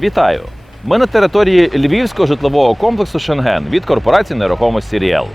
Вітаю! Ми на території львівського житлового комплексу Шенген від корпорації нерухомості Ріел.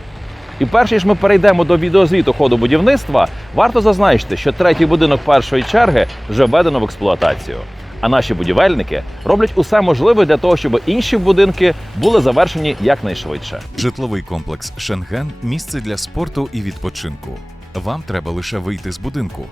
І перш ніж ми перейдемо до відеозвіту ходу будівництва, варто зазначити, що третій будинок першої черги вже введено в експлуатацію. А наші будівельники роблять усе можливе для того, щоб інші будинки були завершені якнайшвидше. Житловий комплекс Шенген місце для спорту і відпочинку. Вам треба лише вийти з будинку,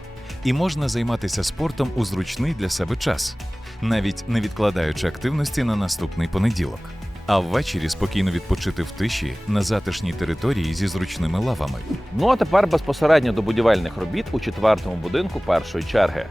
і можна займатися спортом у зручний для себе час, навіть не відкладаючи активності на наступний понеділок. А ввечері спокійно відпочити в тиші на затишній території зі зручними лавами. Ну а тепер безпосередньо до будівельних робіт у четвертому будинку першої черги.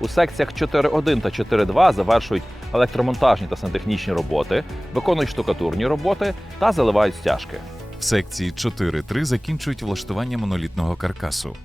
У секціях 4.1 та 4.2 завершують електромонтажні та сантехнічні роботи, виконують штукатурні роботи та заливають стяжки. В секції 4.3 закінчують влаштування монолітного каркасу.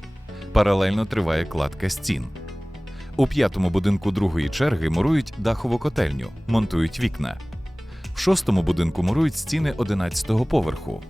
Паралельно триває кладка стін. У п'ятому будинку другої черги мурують дахову котельню, монтують вікна. В шостому будинку мурують стіни 11-го поверху.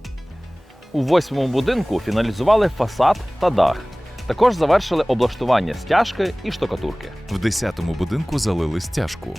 У восьмому будинку фіналізували фасад та дах. Також завершили облаштування стяжки і штукатурки. В 10-му будинку залили стяжку.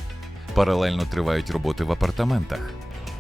Паралельно тривають роботи в апартаментах.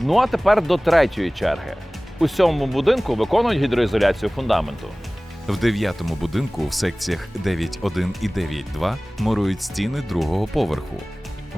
Ну а тепер до третьої черги. У сьомому будинку виконують гідроізоляцію фундаменту. В 9-му будинку в секціях 9.1 і 9.2 мурують стіни другого поверху.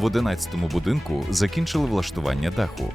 В 11-му будинку закінчили влаштування даху.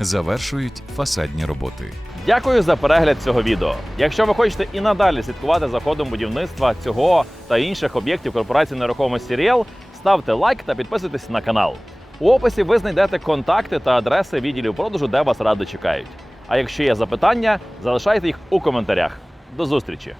Завершують фасадні роботи. Дякую за перегляд цього відео. Якщо ви хочете і надалі слідкувати за ходом будівництва цього та інших об'єктів корпорації нерухомості Ріел, ставте лайк та підписуйтесь на канал. У описі ви знайдете контакти та адреси відділів продажу, де вас радо чекають. А якщо є запитання, залишайте їх у коментарях. До зустрічі!